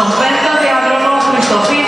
στον 5ο διάδρομο Χριστοφίδη